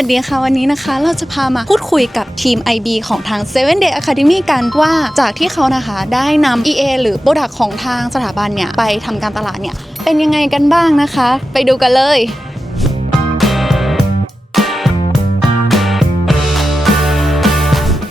วัสดีค่ะวันนี้นะคะ เราจะพามาพูดคุยกับทีม IB ของทาง 7 Day Academy กันว่าจากที่เขานะคะได้นำ EA หรือโปรดักของทางสถาบันเนี่ย ไปทำการตลาดเนี่ย เป็นยังไงกันบ้างนะคะ ไปดูกันเลย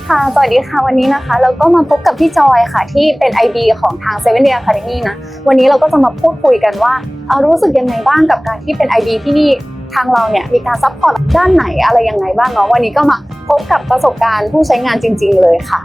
ค่ะสวัสดีค่ะวันนี้นะคะ เราก็มาพบกับพี่จอยค่ะ ที่เป็น IB ของทาง 7 Day Academy นะ วันนี้เราก็จะมาพูดคุยกันว่าเอารู้สึกยังไงบ้างกับการที่เป็น IB ที่นี่ ทางเราเนี่ยมีการซัพพอร์ตด้านไหนอะไรยังไงบ้างเนาะวันนี้ก็มาพบกับประสบการณ์ผู้ใช้งานจริง ๆ เลยค่ะ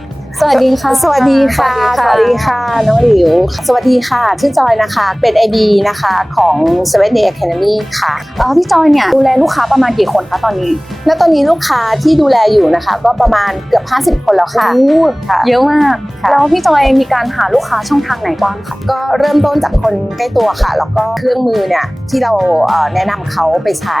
สวัสดีค่ะ สวัสดีค่ะ สวัสดีค่ะ น้องหลิว สวัสดีค่ะ ชื่อจอยนะคะ เป็น IB นะคะของ Seven Day Academy ค่ะเอ่อพี่จอยเนี่ยดูแลลูกค้าประมาณกี่คนคะตอนนี้และตอนนี้ลูกค้าที่ดูแลอยู่นะคะ ก็ประมาณเกือบ 50 คนแล้วค่ะโอ้ค่ะเยอะมากค่ะแล้วพี่จอยมีการหาลูกค้าช่องทางไหนบ้างคะ ก็เริ่มต้นจากคนใกล้ตัวค่ะ แล้วก็เครื่องมือเนี่ยที่เราเอ่อแนะนำเขาไปใช้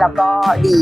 แล้วก็ดี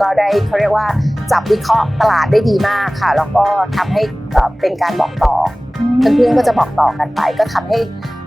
ก็ได้เขาเรียกว่า จับวิเคราะห์ตลาดได้ดีมากค่ะ แล้วก็ทำให้เอ่อเป็นการบอกต่อ เพื่อนๆก็จะบอกต่อกันไป ก็ทำให้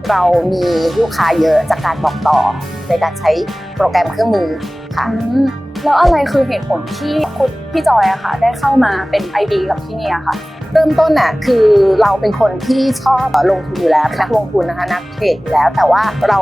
เรามีลูกค้าเยอะจากการบอกต่อในการใช้โปรแกรมเครื่องมือค่ะอืม แล้วอะไรคือเหตุผลที่คุณพี่จอยอะค่ะได้เข้ามาเป็น IB กับที่นี่อะค่ะ เริ่มต้นน่ะคือเราเป็นคนที่ชอบลงทุนอยู่แล้วเป็นนักลงทุนนะคะนักเทรดอยู่แล้ว แต่ว่าเรา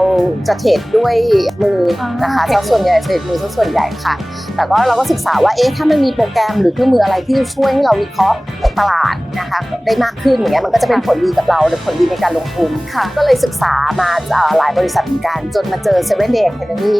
จะเทรดด้วยมือนะคะอ่าเทรดมือซะส่วนใหญ่เทรดมือซะส่วนใหญ่ค่ะ แต่ก็เราก็ศึกษาว่าเอ๊ะถ้ามันมีโปรแกรมหรือเครื่องมืออะไรที่จะช่วยให้เราวิเคราะห์ตลาด นะคะได้มากขึ้นอย่างเงี้ยมันก็จะเป็นผลดีกับเราหรือผลดีในการลงทุนค่ะก็เลยศึกษามาเอ่อหลายบริษัทเหมือนกัน จนมาเจอ Seven Day Academy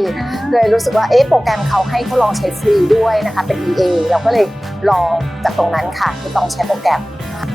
เลยรู้สึกว่าเอ๊ะโปรแกรมเขาให้ทดลองใช้ฟรีด้วยนะคะเป็น EA เราก็เลยลองจากตรงนั้นค่ะคือลองใช้โปรแกรม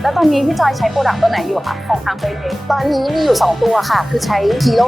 แล้วตอนนี้พี่จอยใช้โปรดักต์ตัวไหนอยู่คะของทางเฟซบุ๊กตอนนี้มีอยู่ 2 ตัวค่ะ คือใช้พีโล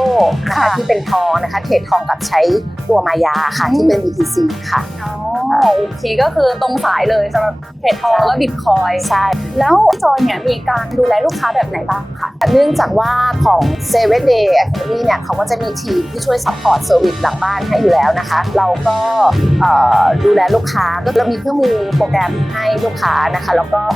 นะคะค่ะที่เป็นทองนะคะเทรดทองกับใช้ตัวมายาค่ะอืมที่เป็น BTC ค่ะ อ๋อโอเคก็คือตรงสายเลยสำหรับเทรดทองแล้วก็บิตคอยใช่ แล้วพี่จอยเนี่ยมีการดูแลลูกค้าแบบไหนบ้างคะเนื่องจากว่าของ Seven Day Academy เนี่ยเขาก็จะมีทีมที่ช่วยซัพพอร์ตเซอร์วิสหลังบ้านให้อยู่แล้วนะคะ เราก็เอ่อดูแลลูกค้าก็เรามีเครื่องมือโปรแกรมให้ลูกค้านะคะ แล้วก็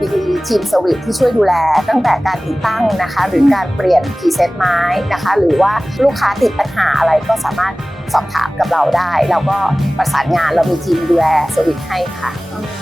มีทีมเซอร์วิสที่ช่วยดูแลตั้งแต่การติดตั้งนะคะ หรือการเปลี่ยนพรีเซตไม้นะคะ หรือว่าลูกค้าติดปัญหาอะไรก็สามารถสอบถามกับเราได้ เราก็ประสานงานเรามีทีมดูแลเซอร์วิสให้ค่ะ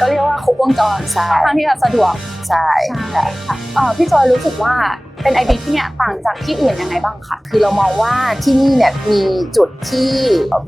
ก็เรียกว่าครบวงจรใช่ค่อนข้างที่จะสะดวกใช่ใช่ค่ะเอ่อพี่จอยรู้สึกว่าเป็น IB ที่เนี่ยต่างจากที่อื่นยังไงบ้างคะคือเรามองว่าที่นี่เนี่ยมีจุดที่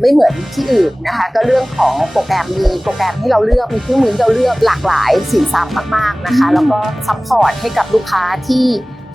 ไม่เหมือนที่อื่นนะคะ ก็เรื่องของโปรแกรมมีโปรแกรมให้เราเลือกมีเครื่องมือให้เราเลือกหลากหลายสินทรัพย์มากๆนะคะอืมแล้วก็ซัพพอร์ตให้กับลูกค้าที่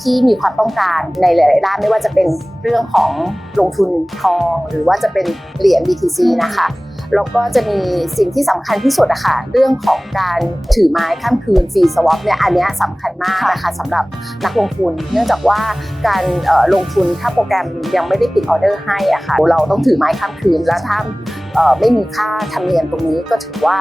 ที่มีความต้องการในหลาย ๆ ด้านไม่ว่าจะเป็นเรื่องของลงทุนทอง หรือว่าจะเป็นเหรียญ BTC นะคะแล้วก็จะมีสิ่งที่สำคัญที่สุดอะค่ะเรื่องของการถือไม้ข้ามคืนฟรีสวอปเนี่ยอันเนี้ยสำคัญมากนะคะสำหรับนักลงทุน เนื่องจากว่าการเอ่อลงทุนถ้าโปรแกรมยังไม่ได้ปิดออเดอร์ให้อะค่ะเราต้องถือไม้ข้ามคืนแล้วถ้าเอ่อ ไม่มีค่าธรรมเนียมตรงนี้ก็ถือว่า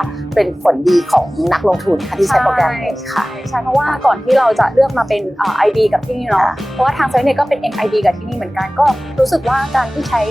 เป็นผลดีของนักลงทุนค่ะที่ใช้โปรแกรมนี้ค่ะใช่เพราะว่าก่อนที่เราจะเลือกมาเป็นเอ่อ IB กับที่นี่เนาะค่ะเพราะว่าทางเฟซเนี่ยก็เป็น MIB กับที่นี่เหมือนกันก็รู้สึกว่าการที่ใช้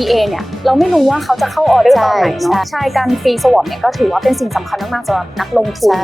EA เนี่ยเราไม่รู้ว่าเขาจะเข้าออเดอร์ตอนไหนเนาะใช่ใช่การฟรีสวอปเนี่ยก็ถือว่าเป็นสิ่งสำคัญมากๆสำหรับนักลงทุน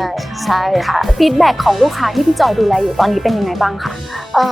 ใช่ใช่ค่ะฟีดแบ็กของลูกค้าที่พี่จอยดูแลอยู่ตอนนี้เป็นยังไงบ้างคะ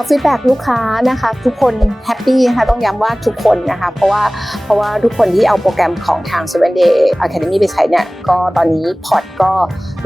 ฟีดแบ็ลูกค้านะคะทุกคนแฮปปี้นะคะต้องย้ำว่าทุกคนนะคะเพราะว่าเพราะว่าทุกคนที่เอาโปรแกรมของทาง Seven Day Academy ไปใช้เนี่ยก็ตอนนี้พอร์ตก็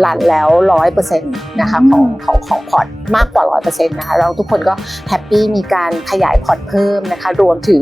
รันแล้ว 100%นะคะของของของพอร์ตมากกว่า 100%นะคะแล้วทุกคนก็แฮปปี้มีการขยายพอร์ตเพิ่มนะคะรวมถึง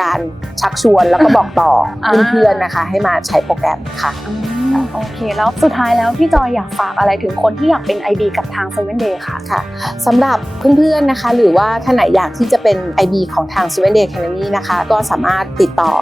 การชักชวนแล้วก็บอกต่ออ่าเพื่อนๆนะคะให้มาใช้โปรแกรมค่ะอืม โอเคแล้วสุดท้ายแล้วพี่จอยอยากฝากอะไรถึงคนที่อยากเป็น IB กับทาง Seven Day ค่ะค่ะสำหรับเพื่อนๆนะคะ หรือว่าท่านไหนอยากที่จะเป็น IB ของทาง Seven Day Academy นะคะก็สามารถติดต่อ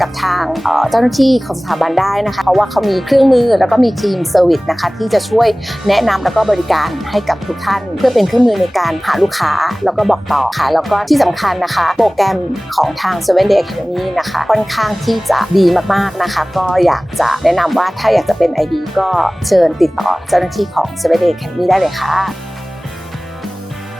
กับทางเอ่อเจ้าหน้าที่ของสถาบันได้นะคะ เพราะว่าเขามีเครื่องมือแล้วก็มีทีมเซอร์วิสนะคะที่จะช่วยแนะนำแล้วก็บริการให้กับทุกท่าน เพื่อเป็นเครื่องมือในการหาลูกค้าแล้วก็บอกต่อค่ะ แล้วก็ที่สำคัญนะคะ โปรแกรมของทาง Seven Day Academy นะคะค่อนข้างที่จะดีมากๆนะคะ ก็อยากจะแนะนำว่าถ้าอยากจะเป็น IB ก็เชิญติดต่อเจ้าหน้าที่ของ Seven Day Academy ได้เลยค่ะ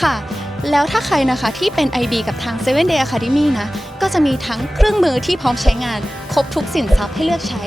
ค่ะ แล้วถ้าใครนะคะที่เป็น IB กับทาง 7 Day Academy นะ ก็จะมีทั้งเครื่องมือที่พร้อมใช้งาน ครบทุกสินทรัพย์ให้เลือกใช้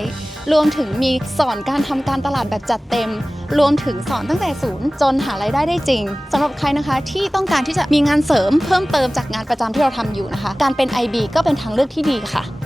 รวมถึงมีสอนการทำการตลาดแบบจัดเต็ม รวมถึงสอนตั้งแต่ศูนย์จนหารายได้ได้จริงสำหรับใครนะคะที่ต้องการที่จะมีงานเสริมเพิ่มเติมจากงานประจำที่เราทำอยู่นะคะ การเป็น IB ก็เป็นทางเลือกที่ดีค่ะ